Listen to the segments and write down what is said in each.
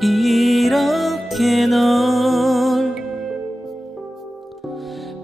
이렇게 널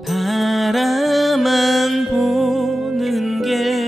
바라만 보는 게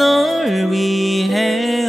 널 위해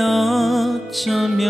어쩌면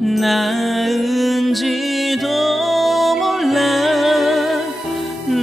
나은지도 몰라.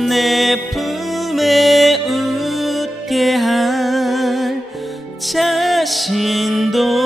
내 품에 웃게 할 자신도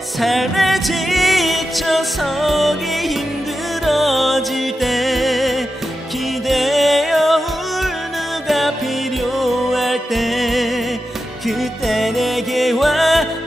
삶에 지쳐 서기 힘들어질 때 기대어 울 누가 필요할 때 그때 내게 와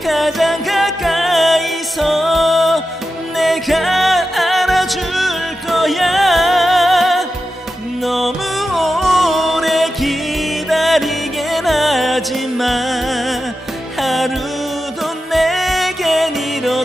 가장 가까이서 내가 안아줄 거야. 너무 오래 기다리긴 하지만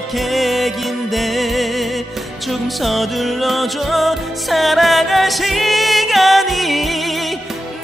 긴데 조금 서둘러줘. 사랑할 시간이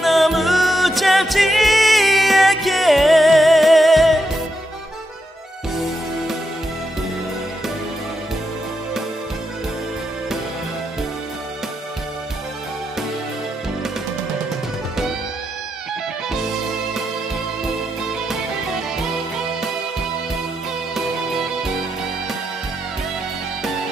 너무 짧지 않게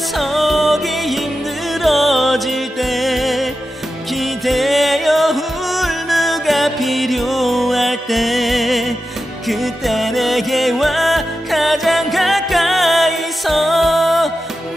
지쳐서기 힘들어질 때 기대어 울 누가 필요할 때 그때 내게 와 가장 가까이서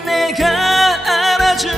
내가 안아줄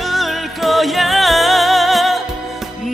거야.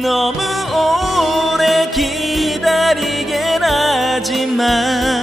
너무 오래 기다리긴 하지만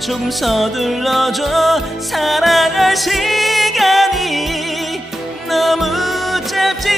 조금 서둘러줘. 사랑할 시간이 너무 짧지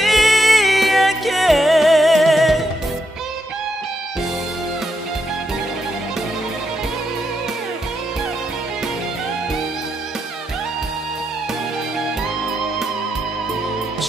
않게.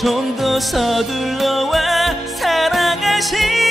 좀 더 서둘러와. 사랑할 시간이